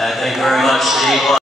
Uh, thank you very much, Steve.